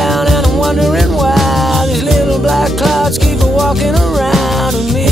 down and I'm wondering why These little black clouds keep walking around with me.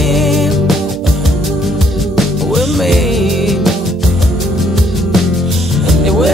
With me.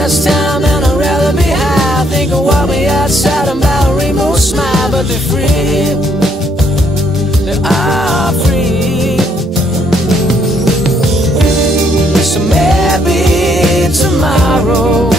Time, and I'd rather be high. Think of what me outside and buy a rainbow smile But they're free. They are free. So maybe tomorrow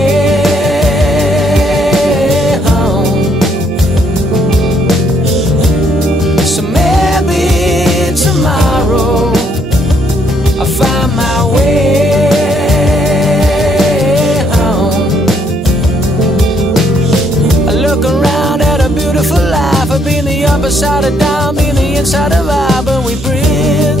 for life. I've been the upper side of down, been the inside of out, but we breathe.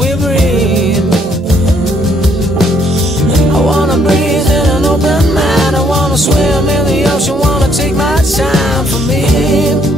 We breathe. I wanna breathe in an open mind. I wanna swim in the ocean. Wanna take my time for me.